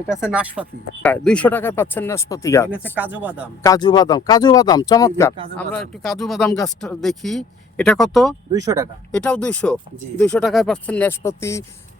এটা আছে নাশপাতি। দুইশো টাকায় পাচ্ছেন নাশপাতি গাছ। এনেছে কাজু বাদাম। কাজু বাদাম কাজু বাদাম চমৎকার। আমরা একটু কাজু বাদাম গাছটা দেখি। এটা কত? দুইশো টাকা। এটাও দুইশো। জি। দুইশো টাকায় পাচ্ছেন নাশপাতি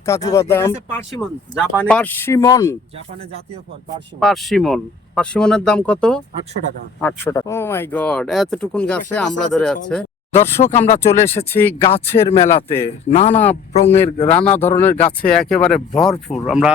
কাজু বাদাম। পার্সিমন জাপানে। পার্সিমন। জাপানের জাতীয় ফল পার্সিমন। পার্সিমন। পার্সিমনের দাম কত? আটশো টাকা। আটশো টাকা। ও মাই গড এতটুকুন গাছে আমরা ধরে আছে। দর্শক, আমরা চলে এসেছি গাছের মেলাতে। নানা রঙের, নানা ধরনের গাছে একেবারে ভরপুর। আমরা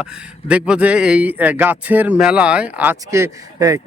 দেখব যে এই গাছের মেলায় আজকে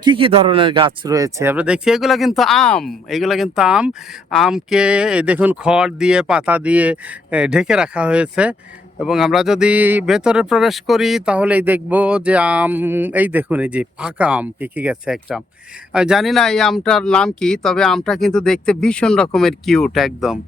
কি কি ধরনের গাছ রয়েছে। আমরা দেখছি, এগুলো কিন্তু আম। এগুলো কিন্তু আম। আমকে দেখুন, খড় দিয়ে, পাতা দিয়ে ঢেকে রাখা হয়েছে। এবং আমরা যদি ভেতরে প্রবেশ করি, তাহলেই দেখব যে আম, এই দেখুন, এই যে ফাঁকা আম পেকে গেছে একটা আম। জানি না এই আমটার নাম কি, তবে আমটা কিন্তু দেখতে ভীষণ রকমের কিউট, একদম।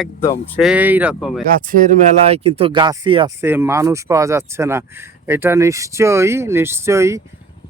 একদম, সেই রকমের। গাছের মেলায় কিন্তু গাছই আছে, মানুষ পাওয়া যাচ্ছে না। এটা নিশ্চয়ই নিশ্চয়ই।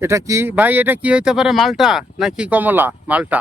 এটা কি, ভাই, এটা কি হইতে পারে, মালটা নাকি কমলা? মালটা।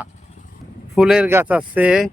ফুলের গাছ আছে।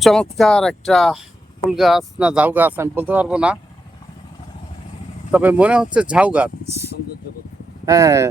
চমৎকার একটা ফুল গাছ না ঝাউ গাছ আমি বলতে পারব না। তবে মনে হচ্ছে ঝাউ গাছ। হ্যাঁ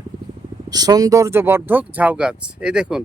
সৌন্দর্যবর্ধক ঝাউ গাছ। এই দেখুন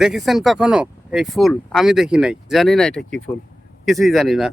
দেখেছেন কখনো এই ফুল? আমি দেখি নাই জানি না এটা কি ফুল কিছুই জানি না।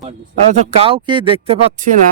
তো কাউকে দেখতে পাচ্ছি না।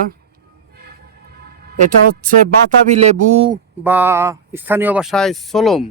এটা হচ্ছে বাতাবি লেবু বা স্থানীয় ভাষায় সোলম।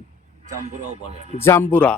বলে। জাম্বুরা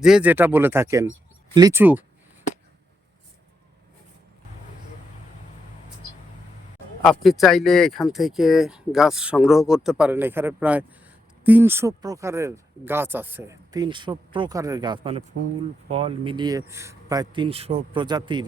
যে যেটা বলে থাকেন। লিচু আপনি চাইলে এখান থেকে গাছ সংগ্রহ করতে পারেন। এখানে প্রায় তিনশো প্রকারের গাছ আছে। তিনশো প্রকারের গাছ মানে ফুল, ফল মিলিয়ে প্রায় তিনশো প্রজাতির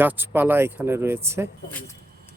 গাছপালা এখানে রয়েছে।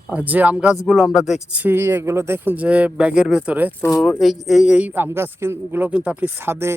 আর যে আম গাছগুলো আমরা দেখছি, এগুলো দেখুন যে ব্যাগের ভেতরে। তো এই এই এই আম গাছগুলো কিন্তু আপনি ছাদে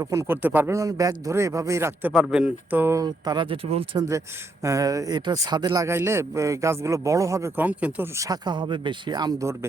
রোপণ করতে পারবেন মানে ব্যাগ ধরে এভাবেই রাখতে পারবেন। তো তারা যেটি বলছেন যে এটা ছাদে লাগাইলে গাছগুলো বড় হবে কম, কিন্তু শাখা হবে বেশি, আম ধরবে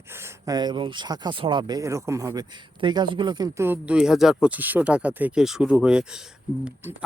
এবং শাখা ছড়াবে, এরকম হবে। তো এই গাছগুলো কিন্তু দুই হাজার পঁচিশশো টাকা থেকে শুরু হয়ে,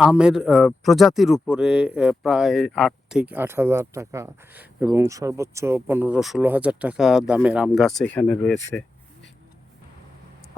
আমের প্রজাতির উপরে প্রায় আট থেকে আট হাজার টাকা এবং সর্বোচ্চ পনেরো ষোলো হাজার টাকা দামের আম গাছ এখানে রয়েছে।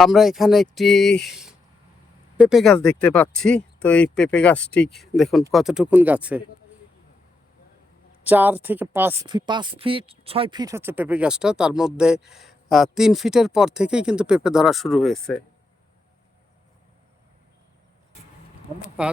আমরা এখানে একটি পেঁপে গাছ দেখতে পাচ্ছি। তো এই পেঁপে গাছটি দেখুন কতটুকুন গাছে? চার থেকে পাঁচ ফিট পাঁচ ফিট, ছয় ফিট হচ্ছে পেঁপে গাছটা। তার মধ্যে তিন ফিটের পর থেকেই কিন্তু পেঁপে ধরা শুরু হয়েছে।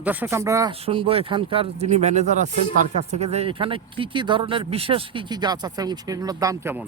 দর্শক আমরা শুনব এখানকার যিনি ম্যানেজার আছেন তার কাছ থেকে যে এখানে কি কি ধরনের বিশেষ কি কি গাছ আছে এবং সেগুলোর দাম কেমন?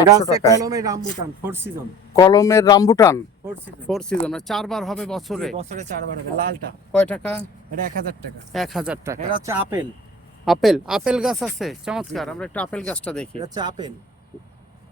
এটা হচ্ছে কলমের রামবুটান ফোর সিজন কলমের rambutan? Four season four season চারবার হবে বছরে? বছরে চারবার হবে লালটা। কয় টাকা? এটা এক হাজার টাকা। এক হাজার টাকা। এটা হচ্ছে আপেল। আপেল আপেল গাছ আছে? চমৎকার আমরা একটা আপেল গাছটা দেখি। এটা হচ্ছে আপেল।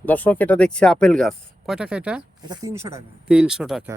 দর্শক এটা দেখছি আপেল গাছ। কয় টাকা এটা? এটা তিনশো টাকা। তিনশো টাকা।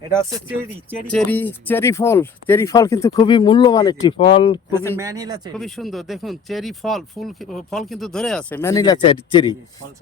এটা হচ্ছে চেরি চেরি চেরি ফল। চেরি ফল কিন্তু খুবই মূল্যবান একটি ফল। খুবই ম্যানিলা চেরি। খুবই সুন্দর। দেখুন চেরি ফল ফুল ফল কিন্তু ধরে আছে ম্যানিলা চেরি চেরি।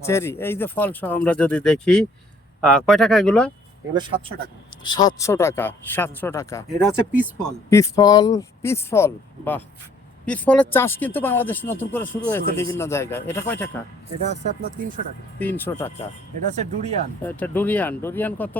চেরি এই যে ফল সহ আমরা যদি দেখি আহ, কয় টাকা এগুলো? এগুলো সাতশো টাকা। সাতশো টাকা সাতশো টাকা। এটা হচ্ছে পিস ফল। পিস ফল পিস ফল। বাহ। পিস ফলের চাষ কিন্তু বাংলাদেশে নতুন করে শুরু হয়েছে। বিভিন্ন জায়গায়। এটা কয় টাকা? এটা হচ্ছে আপনার তিনশো টাকা। তিনশো টাকা। এটা হচ্ছে ডুরিয়ান। এটা ডুরিয়ান। ডুরিয়ান কত?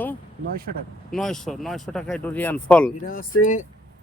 নয়শো টাকা। নয়শো নয়শো টাকায় ডুরিয়ান ফল। এটা হচ্ছে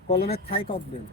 কলমের থাই কদবেল।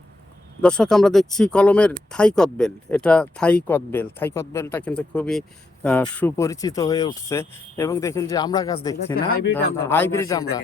দর্শক আমরা দেখছি কলমের থাই কদবেল। এটা থাই কদবেল। থাই কদবেলটা কিন্তু খুবই সুপরিচিত হয়ে উঠছে। এবং দেখুন যে আমরা গাছ দেখছি না? হাইব্রিড আমরা? আমরা।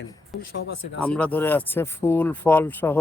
আছে ধরে আছে ফুল ফল সহ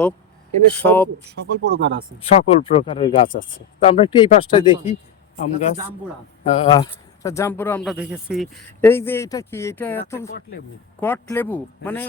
সব- সকল প্রকার আছে। সকল প্রকারের গাছ আছে। তো আমরা একটু এই পাশটায় দেখি আম গাছ। জাম্বুরা জাম্পুরা আমরা দেখেছি। এই যে এটা কি? এটা এত কট লেবু। কট লেবু? মানে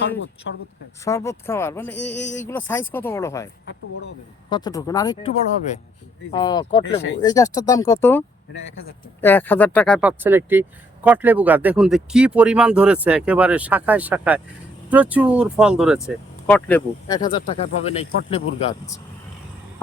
শরবত খাওয়ার। মানে এই এই- এইগুলো সাইজ কত বড় হয়? একটু বড় হবে। কতটুকু? আর একটু বড় হবে। এই যে, কট লেবু। এই গাছটার দাম কত? এক হাজার টাকায় পাচ্ছেন একটি কটলেবু গাছ। দেখুন যে কি পরিমাণ ধরেছে একেবারে শাখায় শাখায়। প্রচুর ফল ধরেছে। কটলেবু এক হাজার টাকায় পাবেন এই কটলেবুর গাছ।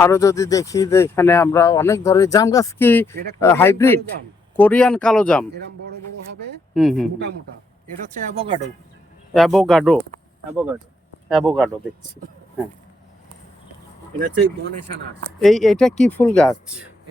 আরও যদি দেখি যে এখানে আমরা অনেক ধরনের জাম গাছ কি hybrid? কোরিয়ান কালো জাম। এরম বড় বড় হবে হুম হুম। মোটা মোটা। এটা হচ্ছে অ্যাভোকাডো অ্যাভোগাডো। অ্যাভোকাডো অ্যাভোগাডো দেখছি। এটা হচ্ছে আনার। এই এটা কি ফুল গাছ?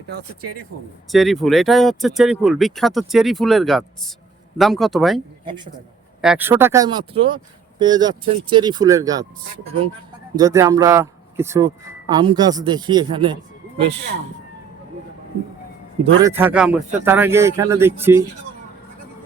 এটা এটা হচ্ছে চেরি ফুল। চেরি ফুল। এটাই হচ্ছে চেরি ফুল। বিখ্যাত চেরি ফুলের গাছ। দাম কত ভাই? একশো টাকা। একশো টাকায় মাত্র। পেয়ে যাচ্ছেন চেরি ফুলের গাছ। এবং যদি আমরা কিছু আম গাছ দেখি এখানে বেশ ধরে থাকা আম গাছ। তার আগে এখানে দেখছি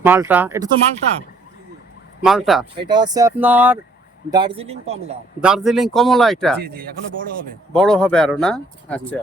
মালটা। এটা তো মালটা? মালটা? এটা হচ্ছে আপনার দার্জিলিং কমলা। দার্জিলিং কমলা এটা? জি জি এখনও বড় হবে। বড় হবে আরও না? আচ্ছা।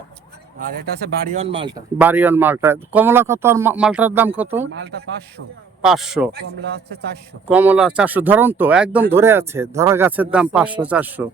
আর এটা আছে বাড়িওয়ান মালটা। বাড়িয়ান মালটা। কমলা কত আর মালটার দাম কত? মালটা পাঁচশো। পাঁচশো। কমলা চারশো। কমলা ধরুন তো একদম ধরে আছে। ধরা গাছের দাম পাঁচশো চারশো।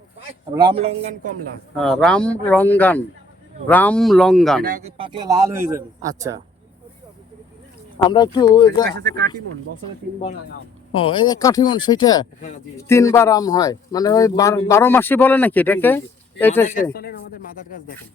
রামলঙ্গন কমলা। রাম রঙ্গান রাম লঙ্গান পাকলে লাল হয়ে যাবে। আচ্ছা। আমরা একটু। ও এই কাঠিমন সেটা হ্যাঁ তিনবার আম হয়। মানে ওই বারো- মাসি বলে নাকি এটাকে? এটা সে আমাদের মাদার গাছ দেখেন।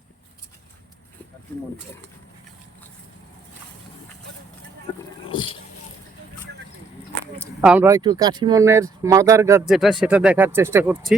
আমরা একটু কাঠিমনের মাদার গাছ যেটা সেটা দেখার চেষ্টা করছি।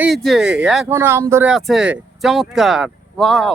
এই যে এখনও আম ধরে আছে চমৎকার। ওয়াও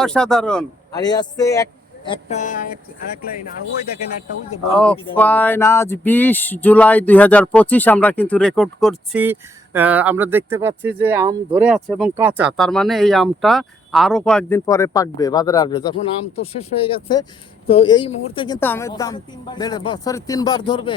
অসাধারণ। আর আসছে এক একটা এক- আরেক লাইন আর ওই দেখেন একটা ওই যে ফাইন আজ বিশ জুলাই দুই হাজার পঁচিশ আমরা কিন্তু রেকর্ড করছি। আমরা দেখতে পাচ্ছি যে আম ধরে আছে এবং কাঁচা তার মানে এই আমটা আরও কয়েকদিন পরে পাকবে বাজারে আসবে। যখন আম তো শেষ হয়ে গেছে তো এই মুহূর্তে কিন্তু আমের দাম বেড়ে বছরে তিনবার ধরবে।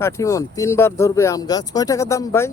কাঠিমন তিনবার ধরবে আম গাছ। কয় টাকা দাম ভাই?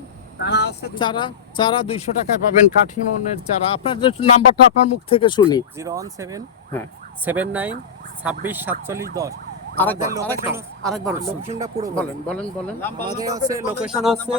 চারা চারা? দুইশো টাকায় পাবেন কাঠিমনের চারা। আপনার নাম্বারটা আপনার মুখ থেকে শুনি। জিরো ওয়ান সেভেন হ্যাঁ। সেভেন নাইন ছাব্বিশ সাতচল্লিশ দশ। আরেকবার আরেকবার লোকেশন আরেকবার। শুনি। লোকেশনটা পুরো বলেন বলেন। বলেন আমাদের হচ্ছে লোকেশন হচ্ছে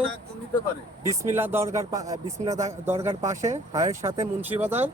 বিসমিল্লা দরগার বিসমিল্লা দরগার পাশে হায়ের সাথে মুন্সিবাজার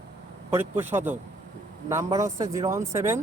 ফরিদপুর সদর। নাম্বার হচ্ছে zero one seven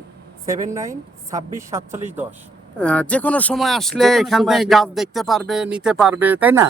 seven nine ছাব্বিশ সাতচল্লিশ দশ। যে কোনো সময় আসলে এখান থেকে গাছ দেখতে পারবে নিতে পারবে তাই না?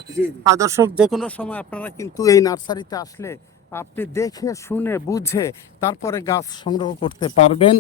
দর্শক যে কোনো সময় আপনারা কিন্তু এই নার্সারিতে আসলে আপনি দেখে শুনে বুঝে তারপরে গাছ সংগ্রহ করতে পারবেন।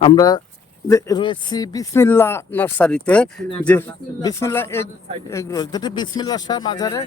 আমরা রয়েছি বিসমিল্লা নার্সারিতে। যে বিসমিল্লা যেটা বিসমিল্লা শাহ মাজারের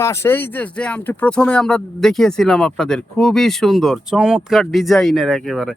পাশেই যে যে আমটি প্রথমে আমরা দেখিয়েছিলাম আপনাদের খুবই সুন্দর চমৎকার ডিজাইনের একেবারে।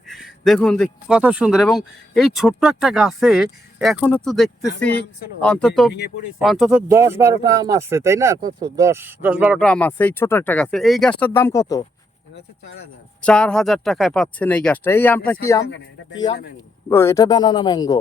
দেখুন দেখ কত সুন্দর এবং এই ছোট্ট একটা গাছে এখনও তো দেখতেছি অন্তত অন্তত দশ বারোটা আম আছে তাই না? কত? দশ দশ বারোটা আম আছে এই ছোট একটা গাছে। এই গাছটার দাম কত? চার হাজার। টাকায় পাচ্ছেন এই গাছটা। এই আমটা কি আম? কি আম? ও এটা ব্যানানা ম্যাঙ্গো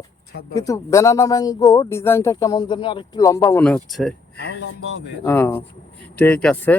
কিন্তু ব্যানানা ম্যাঙ্গো ডিজাইনটা কেমন যেন আর একটু লম্বা মনে হচ্ছে। ঠিক আছে।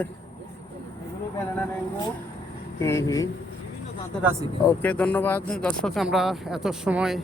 ওকে ধন্যবাদ। দর্শক আমরা এত সময়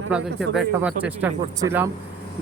আপনাদেরকে দেখাবার চেষ্টা করছিলাম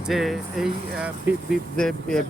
যে এই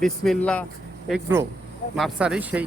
বিসমিল্লা এগ্রো নার্সারি সেই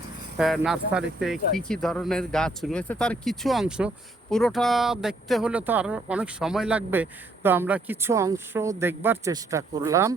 নার্সারিতে কি কি ধরনের গাছ রয়েছে, তার কিছু অংশ। পুরোটা দেখতে হলে তো আরও অনেক সময় লাগবে, তো আমরা কিছু অংশ দেখবার চেষ্টা করলাম।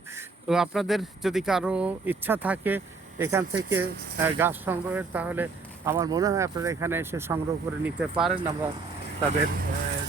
তো আপনাদের যদি কারও ইচ্ছা থাকে এখান থেকে গাছ সংগ্রহের, তাহলে আমার মনে হয় আপনারা এখানে এসে সংগ্রহ করে নিতে পারেন। আমরা তাদের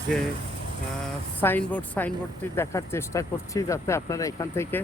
যে সাইনবোর্ড সাইনবোর্ডটি দেখার চেষ্টা করছি, যাতে আপনারা এখান থেকে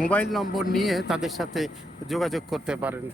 মোবাইল নম্বর নিয়ে তাদের সাথে যোগাযোগ করতে পারেন।